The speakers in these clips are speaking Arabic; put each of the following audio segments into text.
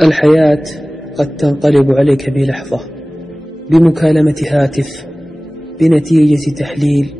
الحياة قد تنقلب عليك بلحظة بمكالمة هاتف بنتيجة تحليل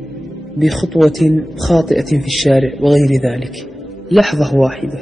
بخطوة خاطئة في الشارع وغير ذلك. لحظة واحدة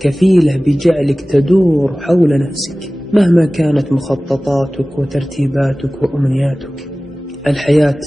كفيلة بجعلك تدور حول نفسك مهما كانت مخططاتك وترتيباتك وأمنياتك. الحياة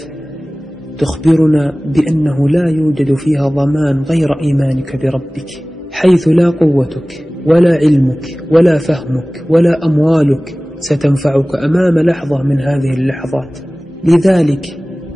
تخبرنا بأنه لا يوجد فيها ضمان غير إيمانك بربك حيث لا قوتك ولا علمك ولا فهمك ولا أموالك ستنفعك أمام لحظة من هذه اللحظات. لذلك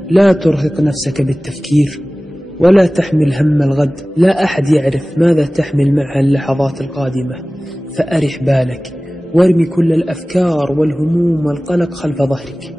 لا ترهق نفسك بالتفكير ولا تحمل هم الغد. لا أحد يعرف ماذا تحمل معها اللحظات القادمة. فأرح بالك وارمي كل الأفكار والهموم والقلق خلف ظهرك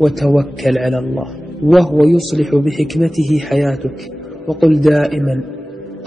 وتوكل على الله وهو يصلح بحكمته حياتك. وقل دائما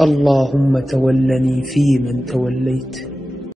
اللهم تولني فيمن توليت.